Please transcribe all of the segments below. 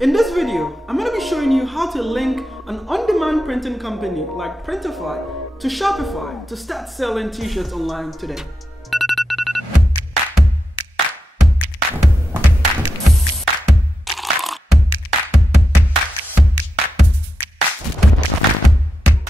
In this video, I'm going to be showing you how to link an on-demand printing company like Printify to Shopify to start selling t-shirts online today.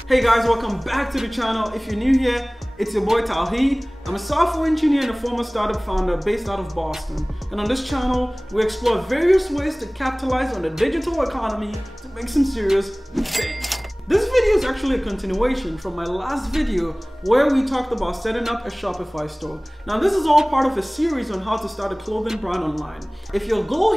Hey guys, welcome back to the channel. If you're new here, it's your boy Tauheed. I'm a software engineer and a former startup founder based out of Boston. And on this channel, we explore various ways to capitalize on the digital economy to make some serious bank. This video is actually a continuation from my last video where we talked about setting up a Shopify store. Now this is all part of a series on how to start a clothing brand online. If your goal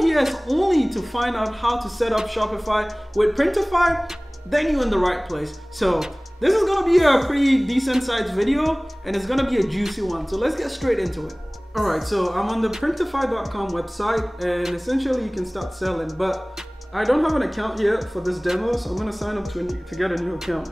here is only to find out how to set up Shopify with Printify, then you're in the right place. So this is gonna be a pretty decent sized video and it's gonna be a juicy one. So let's get straight into it. All right, so I'm on the printify.com website and essentially you can start selling, but I don't have an account yet for this demo, so I'm gonna sign up to, to get a new account.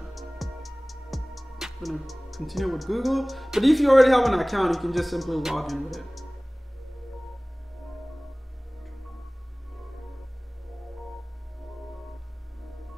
I'm gonna continue with Google, but if you already have an account, you can just simply log in with it.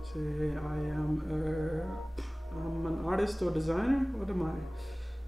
Say I am a, an artist or designer. What am I?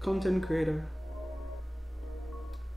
Content creator.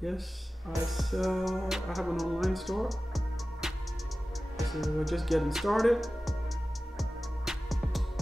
Yes, I sell. I have an online store. So we're just getting started,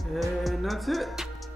and that's it.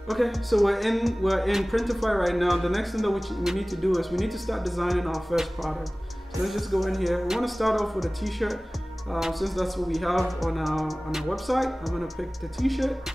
Okay, so we're in we're in Printify right now. The next thing that we, we need to do is we need to start designing our first product. So let's just go in here. We want to start off with a T-shirt. Uh, since that's what we have on our on our website, I'm gonna pick the t-shirt.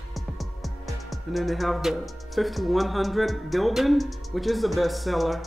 And then they have the 5100 Gildan, which is the best seller.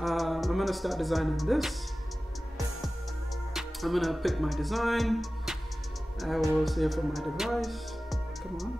Uh, I'm gonna start designing this. I'm gonna pick my design. I will save from my device. Come on.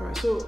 All right, so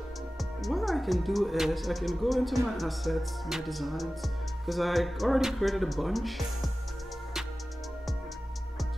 what I can do is I can go into my assets, my designs, because I already created a bunch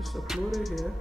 just upload it here.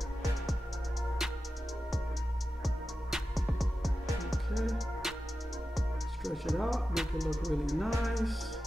It out, make it look really nice.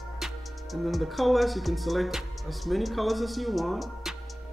And then the colors, you can select as many colors as you want.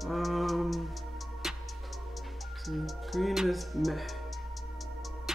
Um, see, green is meh.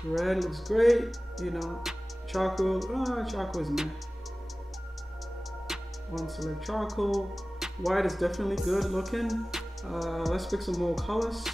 Red looks great, you know. Charcoal, ah, charcoal is meh. One select charcoal. White is definitely good looking. Uh, let's pick some more colors.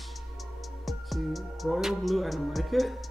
See, royal blue, I don't like it.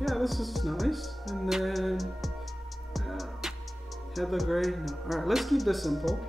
Yeah, this is nice. And then uh, heather gray, no. All right, let's keep this simple.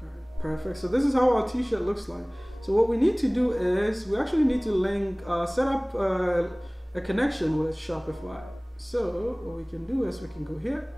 All right, perfect. So this is how our t-shirt looks like. So what we need to do is we actually need to link, uh, set up uh, a connection with Shopify. So what we can do is we can go here,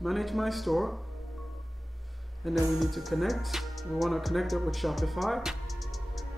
manage my store, and then we need to connect. We want to connect it with Shopify.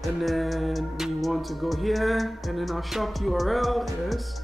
And then we want to go here, and then our shop URL is,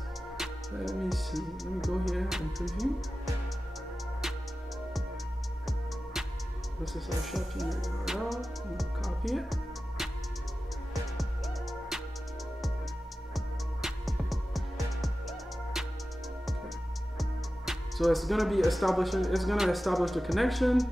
let me see, let me go here and preview. This is our shop URL, we copy it. So it's gonna be establishing, it's gonna establish the connection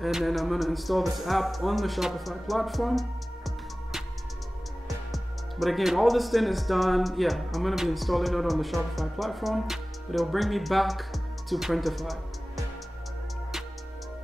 and then I'm gonna install this app on the Shopify platform. But again, all this thing is done. Yeah, I'm gonna be installing it on the Shopify platform, but it'll bring me back to Printify.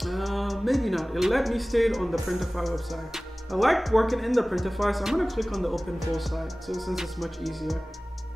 Uh, maybe not. It'll let me stay on the Printify website. I like working in the Printify, so I'm gonna click on the open full site. So since it's much easier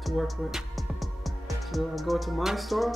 to work with. So I'll go to my store.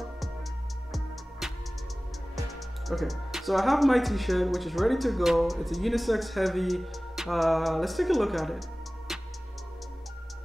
Okay, so I have my t-shirt, which is ready to go. It's a unisex heavy. Uh, let's take a look at it.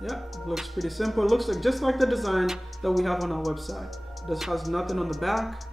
Yeah, looks pretty simple. Looks like just like the design that we have on our website. This has nothing on the back.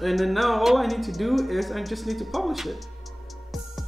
And then now all I need to do is I just need to publish it.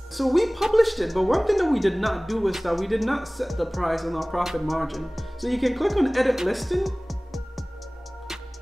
So we published it, but one thing that we did not do is that we did not set the price and our profit margin. So you can click on edit listing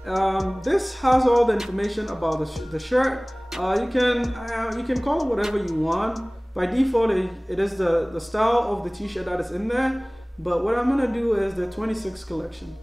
um, this has all the information about the, sh the shirt. Uh, you can uh, you can call it whatever you want. By default, it, it is the, the style of the t-shirt that is in there. But what I'm gonna do is the 26 collection.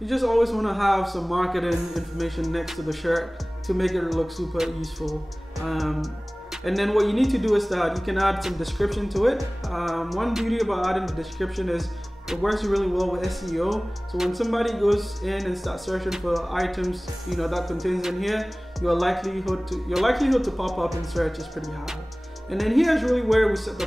you just always want to have some marketing information next to the shirt to make it look super useful. Um, and then what you need to do is that you can add some description to it. Um, one beauty about adding the description is it works really well with SEO. So when somebody goes in and starts searching for items, you know, that contains in here, your likelihood to your likelihood to pop up in search is pretty high. And then here's really where we set the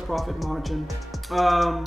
profit margin. Um,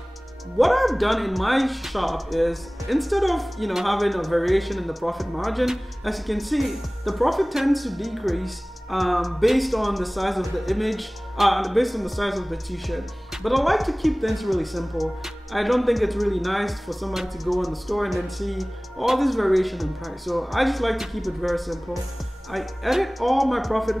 what I've done in my shop is instead of you know having a variation in the profit margin, as you can see, the profit tends to decrease um, based on the size of the image, uh, based on the size of the t-shirt. But I like to keep things really simple. I don't think it's really nice for somebody to go in the store and then see all this variation in price. So I just like to keep it very simple. I edit all my profit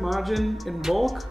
margin in bulk.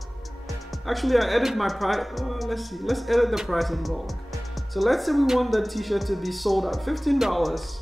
Actually, I edit my price. Uh, let's see. Let's edit the price in bulk. So let's say we want the t-shirt to be sold at $15.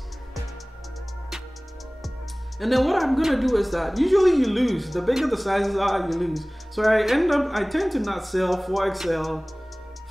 And then what I'm gonna do is that usually you lose. The bigger the sizes are, you lose. So I end up, I tend to not sell 4XL,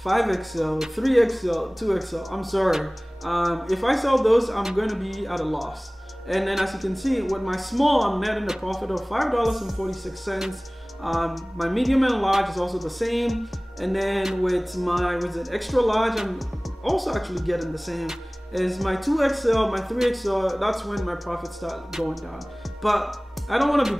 5XL, 3XL, 2XL. I'm sorry. Um, if I sell those, I'm gonna be at a loss. And then as you can see, with my small, I'm netting a profit of $5.46. Um, my medium and large is also the same. And then with my, with an extra large, I'm also actually getting the same is my 2XL, my 3XL, that's when my profits start going down. But I don't want to be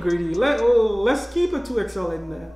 greedy. Let, let's keep a 2XL in there.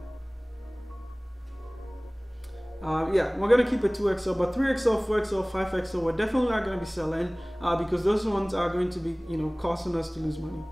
Uh, yeah, we're gonna keep it 2XL, but 3XL, 4XL, 5XL, we're definitely not gonna be selling uh, because those ones are going to be, you know, costing us to lose money.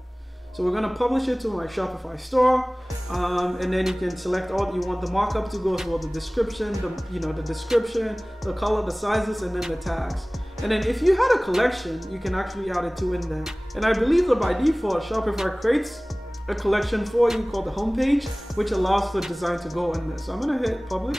So we're gonna publish it to my Shopify store, um, and then you can select all you want the markup to go as well, the description, the you know the description, the color, the sizes, and then the tags. And then if you had a collection, you can actually add it to in there. And I believe that by default, Shopify creates a collection for you called the homepage, which allows the design to go in there. So I'm gonna hit publish.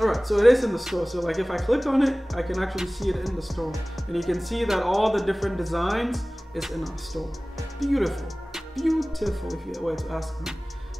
All right, so it is in the store. So like if I click on it, I can actually see it in the store. And you can see that all the different designs is in our store. Beautiful, beautiful if you were to ask me.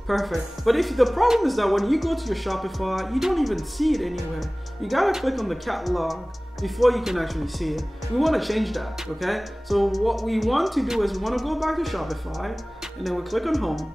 Perfect. But if the problem is that when you go to your Shopify, you don't even see it anywhere. You gotta click on the catalog before you can actually see it. We want to change that, okay? So what we want to do is we want to go back to Shopify and then we click on home.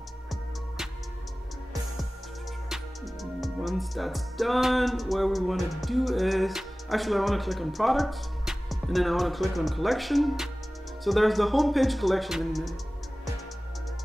Once that's done, what we want to do is, actually I want to click on products and then I want to click on collection. So there's the homepage collection in there,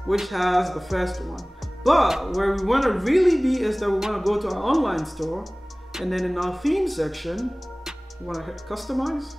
which has the first one. But where we want to really be is that we want to go to our online store and then in our theme section, we want to hit customize.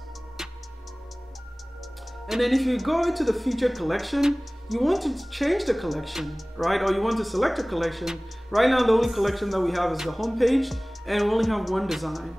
And then if you go into the featured collection, you want to change the collection, right? Or you want to select a collection. Right now, the only collection that we have is the homepage and we only have one design.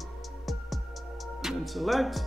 And then select,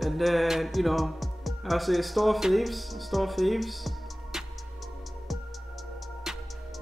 and then, you know, I'll say store faves, store faves.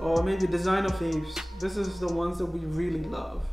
Or maybe designer faves. This is the ones that we really love.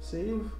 Save.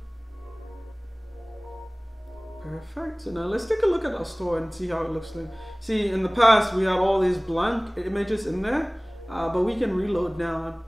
Perfect. So now let's take a look at our store and see how it looks like. See, in the past we had all these blank images in there, uh, but we can reload now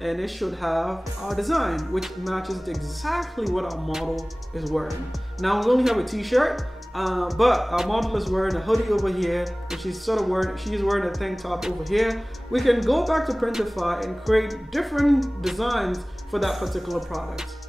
and it should have our design, which matches exactly what our model is wearing. Now we only have a t-shirt, uh, but our model is wearing a hoodie over here, and she's sort of wearing, she's wearing a tank top over here. We can go back to Printify and create different designs for that particular product.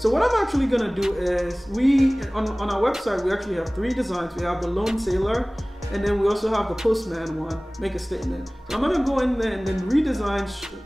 So what I'm actually gonna do is, we, on, on our website, we actually have three designs. We have the lone sailor, and then we also have the postman one, make a statement. So I'm gonna go in there and then redesign,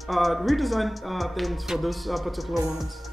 uh, redesign uh, things for those uh, particular ones.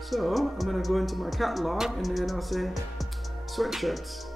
So I'm gonna go into my catalog and then I'll say sweatshirts.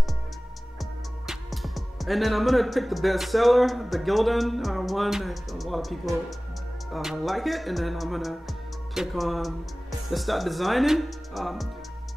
And then I'm gonna pick the bestseller, the Gildan uh, one. A lot of people uh, like it. And then I'm gonna click on let's start designing. Um,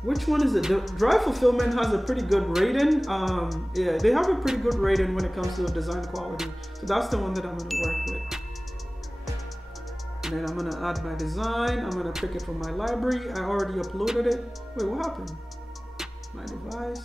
which one is it? The Drive Fulfillment has a pretty good rating. Um, yeah, they have a pretty good rating when it comes to the design quality. So that's the one that I'm gonna work with. And then I'm gonna add my design. I'm gonna pick it from my library. I already uploaded it. Wait, what happened? My device.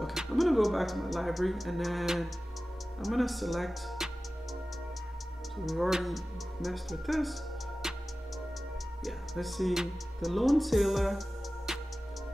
Okay, I'm gonna go back to my library and then I'm gonna select. So we already messed with this yeah, let's see the lone sailor.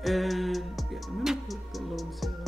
And yeah, I'm gonna put the lone sailor.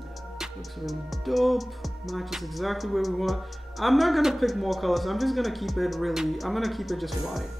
Yeah, looks really dope. Matches exactly where we want. I'm not gonna pick more colors. I'm just gonna keep it really. I'm gonna keep it just white.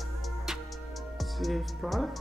Save product.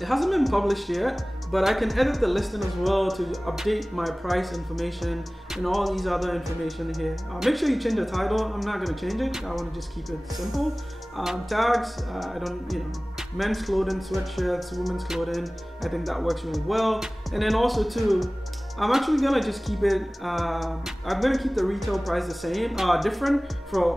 It hasn't been published yet, but I can edit the listing as well to update my price information and all these other information here. Uh, make sure you change the title. I'm not gonna change it. I wanna just keep it simple. Um, tags, uh, I don't, you know, men's clothing, sweatshirts, women's clothing. I think that works really well. And then also too, I'm actually gonna just keep it, uh, I'm gonna keep the retail price the same, uh, different for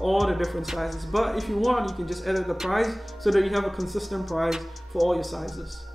all the different sizes. But if you want, you can just edit the price so that you have a consistent price for all your sizes.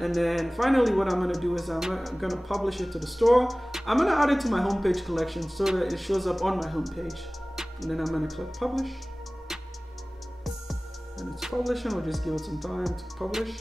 And then finally, what I'm gonna do is I'm gonna publish it to the store. I'm gonna add it to my homepage collection so that it shows up on my homepage. And then I'm gonna click publish and it's publishing. We'll just give it some time to publish.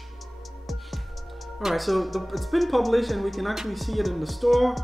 All right, so the, it's been published and we can actually see it in the store.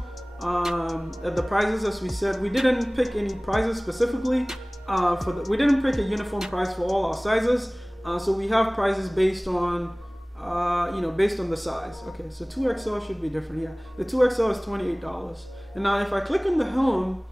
Um, at the prizes, as we said, we didn't pick any prizes specifically. Uh, for the, we didn't pick a uniform price for all our sizes. Uh, so we have prizes based on, uh, you know, based on the size. Okay, so 2XL should be different. Yeah, the 2XL is $28. And now if I click on the home,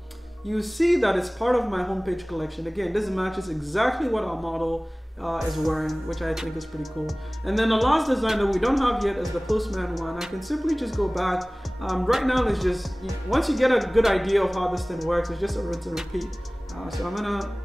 you see that it's part of my homepage collection. Again, this matches exactly what our model uh, is wearing, which I think is pretty cool. And then the last design that we don't have yet is the Postman one. I can simply just go back. Um, right now, it's just, once you get a good idea of how this thing works, it's just a rinse and repeat. Uh, so I'm gonna,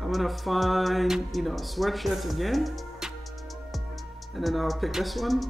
I'm gonna find, you know, sweatshirts again. And then I'll pick this one.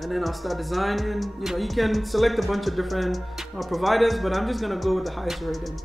And then I'll start designing. You know, you can select a bunch of different uh, providers, but I'm just gonna go with the highest rating.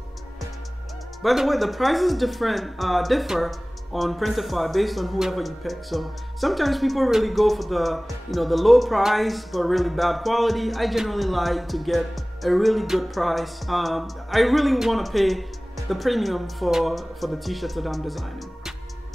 By the way, the prices different uh, differ on Printify based on whoever you pick. So sometimes people really go for the you know the low price but really bad quality. I generally like to get a really good price. Um, I really want to pay the premium for for the t-shirts that I'm designing.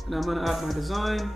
And I'm gonna add my design,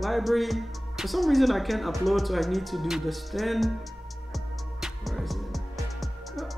library. For some reason I can't upload, so I need to do this then. Where is it? Oh,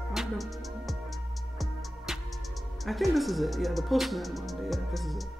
I think this is it. Yeah, the postman one. Yeah, this is it.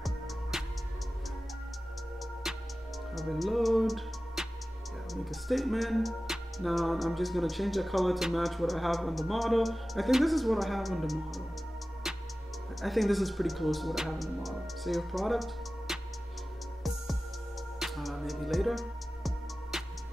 Have it load. Yeah, make a statement. Now I'm just gonna change the color to match what I have on the model. I think this is what I have on the model. I think this is pretty close to what I have on the model. Save product. Uh, maybe later.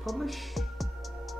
Publish.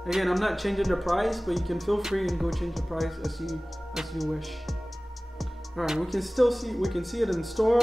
Again, I'm not changing the price, but you can feel free and go change the price as you as you wish. All right, we can still see, we can see it in store.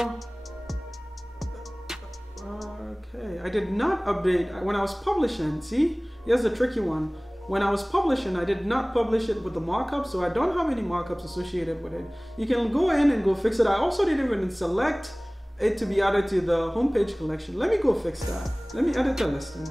Okay, I did not update, when I was publishing, see, here's the tricky one. When I was publishing, I did not publish it with the markup, so I don't have any markups associated with it. You can go in and go fix it. I also didn't even select it to be added to the homepage collection. Let me go fix that. Let me edit the listing.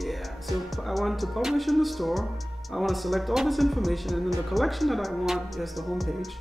Yeah, so I want to publish in the store. I want to select all this information and then the collection that I want is the homepage.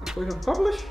I click on publish.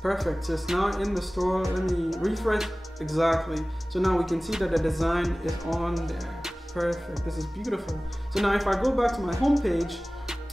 Perfect, so it's now in the store. Let me refresh, exactly. So now we can see that the design is on there. Perfect, this is beautiful. So now if I go back to my home page,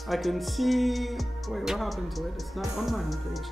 I can see, wait, what happened to it? It's not on my home page.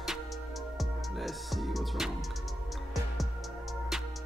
Let's see what's wrong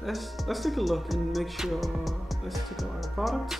let's let's take a look and make sure let's take a look at our products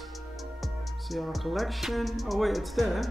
see our collection oh wait it's there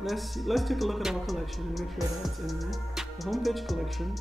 let's see, let's take a look at our collection and make sure that it's in there the homepage collection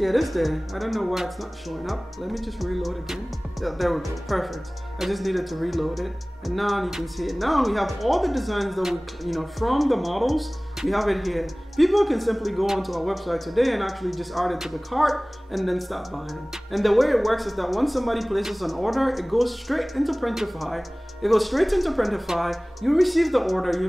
yeah it is there i don't know why it's not showing up. Let me just reload again. Yeah, there we go. Perfect. I just needed to reload it. And now you can see it. Now we have all the designs that we you know from the models we have it here. People can simply go onto our website today and actually just add it to the cart and then start buying. And the way it works is that once somebody places an order, it goes straight into Printify. It goes straight into Printify. You receive the order, you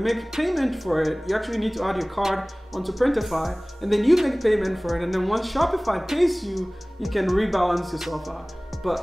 make payment for it. You actually need to add your card onto Printify and then you make payment for it. And then once Shopify pays you, you can rebalance yourself out. But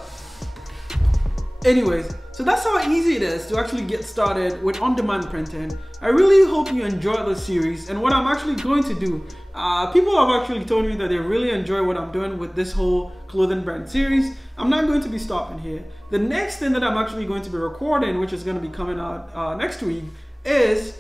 anyways, so that's how easy it is to actually get started with on-demand printing. I really hope you enjoy this series and what I'm actually going to do. Uh, people have actually told me that they really enjoy what I'm doing with this whole clothing brand series. I'm not going to be stopping here. The next thing that I'm actually going to be recording, which is going to be coming out uh, next week, is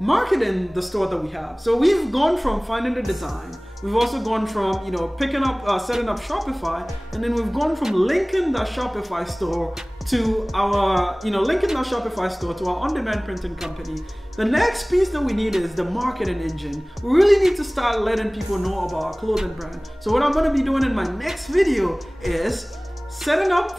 marketing the store that we have. So we've gone from finding the design, we've also gone from you know picking up, uh, setting up Shopify, and then we've gone from linking that Shopify store to our you know linking that Shopify store to our on-demand printing company. The next piece that we need is the marketing engine. We really need to start letting people know about our clothing brand. So what I'm going to be doing in my next video is setting up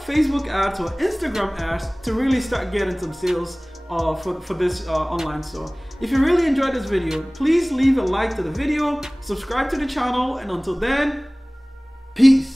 Facebook ads or Instagram ads to really start getting some sales uh, for, for this uh, online store. If you really enjoyed this video, please leave a like to the video, subscribe to the channel, and until then, peace.